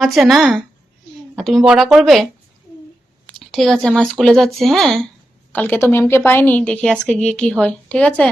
আচ্ছা না? আর তুমি পড়া করবে? ঠিক আছে মা স্কুলে যাচ্ছে হ্যাঁ? কালকে তো ম্যামকে পাইনি দেখি আজকে গিয়ে কি হয় ঠিক আছে?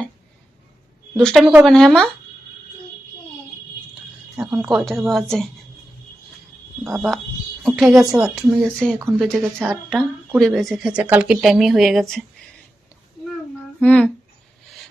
দুষ্টামি করবে না হ্যাঁ মা? এখন কয়টা বাজে? বাবা উঠে গেছে বাথরুমে গেছে এখন বেজে গেছে আটটা কুড়ি বেজে গেছে কালকের টাইমই হয়ে গেছে। হুম।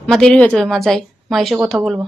মা দেরি হয়ে যাবে মা যাই মা এসে কথা বলব।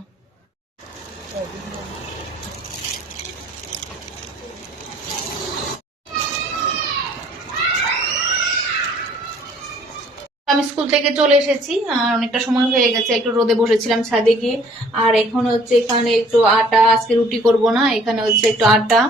আমি স্কুল থেকে চলে এসেছি আর অনেকটা সময় হয়ে গেছে একটু রোদে বসেছিলাম ছাদে গিয়ে। আর এখন হচ্ছে এখানে একটু আটা আজকে রুটি করব না এখানে হচ্ছে একটু আটা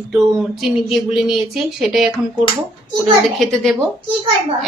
একটু চিনি দিয়ে গুলি নিয়েছি সেটাই এখন করব। ওটা ওদের খেতে দেবো।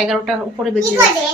এগারোটার উপরে বেজে গেছে।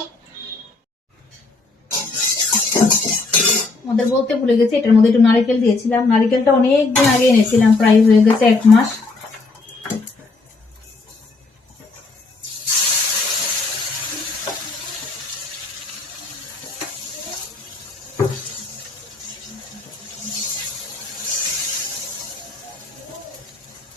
ওদের বলতে ভুলে গেছি এটার মধ্যে একটু নারিকেল দিয়েছিলাম। নারকেলটা অনেকদিন আগে এনেছিলাম প্রায় হয়ে গেছে এক মাস।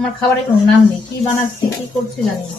আমার খাবারের কোনো নাম নেই। কি বানাচ্ছি কি করছি জানি না।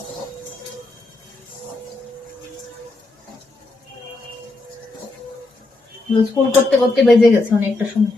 স্কুল করতে করতে বেজে গেছে অনেকটা সময়।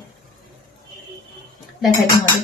দেখাই তোমাদের।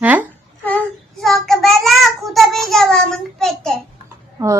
হ্যাঁ? হ্যাঁ, সকালবেলা খুঁটা পেয়ে যাব আমার পেটে ও।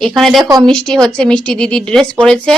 এখানে দেখো মিষ্টি হচ্ছে মিষ্টি দিদি ড্রেস পরেছে।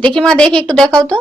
দেখি মা দেখি একটু দেখাও তো।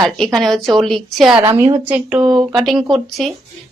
আর এখানে হচ্ছে ও লিখছে আর আমি হচ্ছে একটু কাটিং করছি।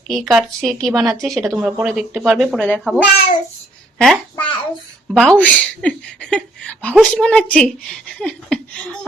কি কাটছি কি বানাচ্ছি সেটা তোমরা পরে দেখতে পারবে পরে দেখাবো। হ্যাঁ? বাউস বাউস বাউস বানাচ্ছি?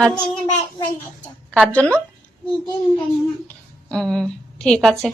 আচ্ছা। কার জন্য? ঠিক আছে।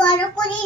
বড় করে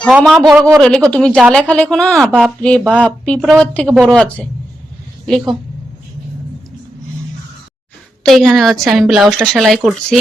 লিখি হ মা বড় করে লেখো, তুমি যা লেখা লেখো না, বাপ রে বাপ পিঁপড়ার থেকে বড় আছে। লেখো। তো এখানে হচ্ছে আমি ব্লাউজটা সেলাই করছি,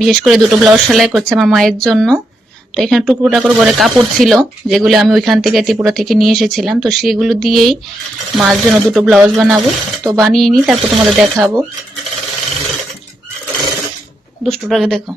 বিশেষ করে দুটো ব্লাউজ সেলাই করছি আমার মায়ের জন্য। তো এখানে টুকরো টাকরো করে কাপড় ছিল, যেগুলো আমি ওইখান থেকে ত্রিপুরা থেকে নিয়ে এসেছিলাম। তো সেগুলো দিয়েই মার জন্য দুটো ব্লাউজ বানাবো। তো বানিয়ে নিই, তারপর তোমাদের দেখাবো। দুষ্টটাকে দেখো।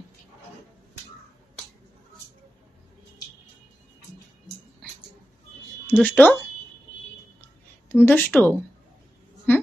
দুষ্ট? তুমি দুষ্টু? হুম?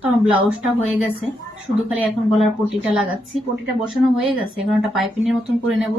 তো আমার ব্লাউজটা হয়ে গেছে। শুধু খালি এখন গলার পটিটা লাগাচ্ছি। পটিটা বসানো হয়ে গেছে। এখন একটা পাইপিনের মতন করে নেব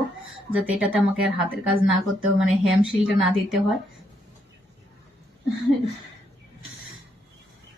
যাতে এটাতে আমাকে আর হাতের কাজ না করতে হয় মানে হ্যাম শিলটা না দিতে হয়।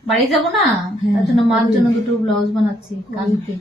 বাড়ি যাব না? তার জন্য মার জন্য দুটো ব্লাউজ বানাচ্ছি কালকে।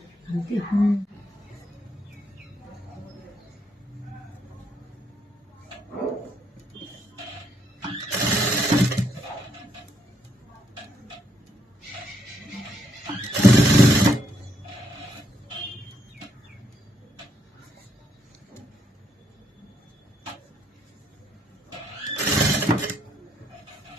হুম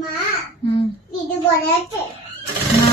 মা হুম দিদি বলে আছে। না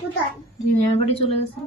কোথায়? দিনের বাড়ি চলে গেছে।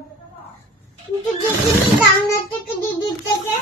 জানলার থেকে দিদির থেকে।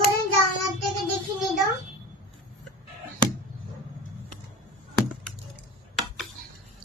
বলে জানলার থেকে দেখিনি দাও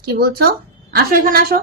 কি বলছো? আসো এখানে আসো।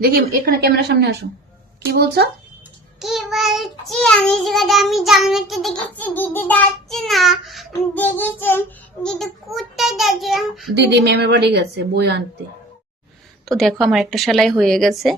দেখি এখানে ক্যামেরার সামনে আসো। কি বলছো? কি বলে দিদি ম্যামের বাড়ি গেছে, বই আনতে। তো দেখো আমার একটা সেলাই হয়ে গেছে।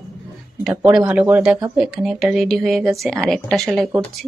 এটা পরে ভালো করে দেখাবো। এখানে একটা রেডি হয়ে গেছে আর একটা সেলাই করছি।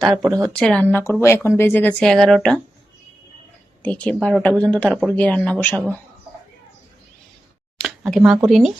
তারপরে হচ্ছে রান্না করব। এখন বেজে গেছে এগারোটা। দেখি বারোটা পর্যন্ত তারপর গিয়ে রান্না বসাবো। আগে মা করিনি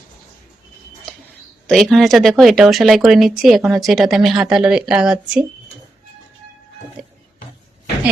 তো এখানে হচ্ছে দেখো, এটাও সেলাই করে নিচ্ছি। এখন হচ্ছে এটাতে আমি হাতা লাগাচ্ছি।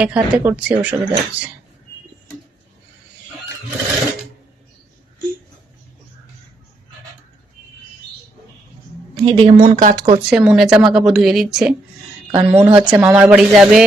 এক হাতে করছি, অসুবিধা হচ্ছে। এদিকে মন কাজ করছে মনে জামা কাপড় ধুয়ে দিচ্ছে, কারণ মন হচ্ছে মামার বাড়ি যাবে।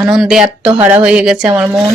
আনন্দে আত্মহারা হয়ে গেছে আমার মন।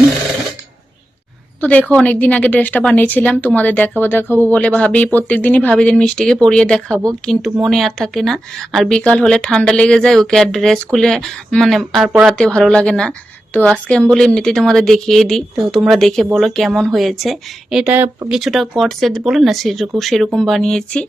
তো দেখো, অনেকদিন আগে ড্রেসটা বানিয়েছিলাম, তোমাদের দেখাবো দেখাবো বলে ভাবি, প্রত্যেকদিনই ভাবিদের মিষ্টিকে পরিয়ে দেখাবো, কিন্তু মনে আর থাকে না। আর বিকাল হলে ঠান্ডা লেগে যায়, ওকে আর ড্রেস খুলে মানে আর পরাতে ভালো লাগে না। তো আজকে আমি বলি এমনিতেই তোমাদের দেখিয়ে দিই। তো তোমরা দেখে বলো কেমন হয়েছে। এটা কিছুটা কট সেট বলে না, সেরকম সেরকম বানিয়েছি।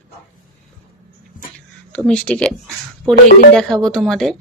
তো মিষ্টিকে পরে একদিন দেখাবো তোমাদের।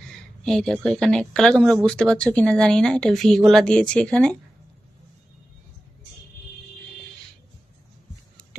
এই দেখো, এখানে এক কালার তোমরা বুঝতে পারছ কিনা জানি না। এটা ভি গোলা দিয়েছি এখানে।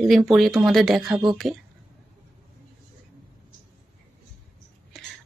একদিন পরিয়ে তোমাদের দেখাবো ওকে।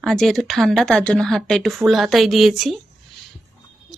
আর যেহেতু ঠান্ডা, তার জন্য হাতটা একটু ফুল হাতাই দিয়েছি।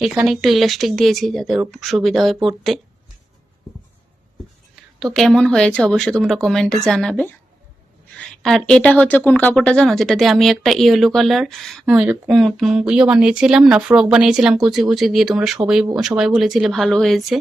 এখানে একটু ইলাস্টিক দিয়েছি যাতে সুবিধা হয় পড়তে। তো কেমন হয়েছে অবশ্যই তোমরা কমেন্টে জানাবে। আর এটা হচ্ছে কোন কাপড়টা জানো? যেটা দিয়ে আমি একটা ইয়েলো কালার ইয়ে বানিয়েছিলাম না ফ্রক বানিয়েছিলাম, কুচি কুচি দিয়ে তোমরা সবাই সবাই বলেছিলে ভালো হয়েছে।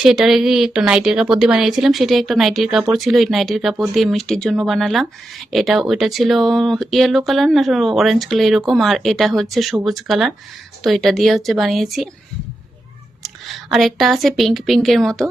সেটারই একটা নাইটের কাপড় দিয়ে বানিয়েছিলাম সেটা একটা নাইটির কাপড় ছিল, এই নাইটির কাপড় দিয়ে মিষ্টির জন্য বানালাম। এটা, ওইটা ছিল ইয়েলো কালার না অরেঞ্জ কালার এরকম, আর এটা হচ্ছে সবুজ কালার তো এটা দিয়ে হচ্ছে বানিয়েছি। আর একটা আছে পিঙ্ক পিঙ্কের মতো।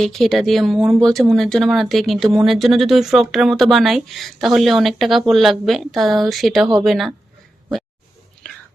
দেখে এটা দিয়ে মন বলছে মনের জন্য বানাতে, কিন্তু মনের জন্য যদি ওই ফ্রকটার মতো বানাই, তাহলে অনেকটা কাপড় লাগবে, তা সেটা হবে না।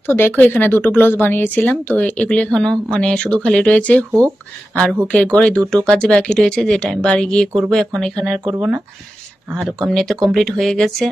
তো দেখো, এখানে দুটো ব্লাউজ বানিয়েছিলাম, তো এগুলো এখনও মানে শুধু খালি রয়েছে হুক আর হুকের গড়ে দুটো কাজ বাকি রয়েছে, যেটা আমি বাড়ি গিয়ে করব, এখন এখানে আর করব না। আর এমনিতে কমপ্লিট হয়ে গেছে।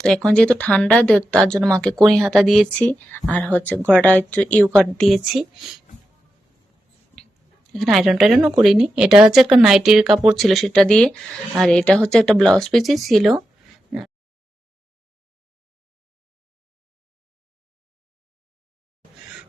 তো এখন যেহেতু ঠান্ডা তার জন্য মাকে কনি হাতা দিয়েছি, আর হচ্ছে গড়াটা একটু ইউ কাট দিয়েছি। এখানে আয়রন টাইরনও করিনি। এটা হচ্ছে একটা নাইটির কাপড় ছিল সেটা দিয়ে। আর এটা হচ্ছে একটা ব্লাউজ পিসই ছিল।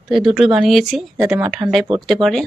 তো এই দুটোই বানিয়েছি যাতে মা ঠান্ডায় পড়তে পারে।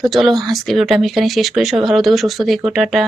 তো চলো আজকে ভিডিওটা আমি এখানে শেষ করি। সবাই ভালো থেকো, সুস্থ থেকো, টাটা।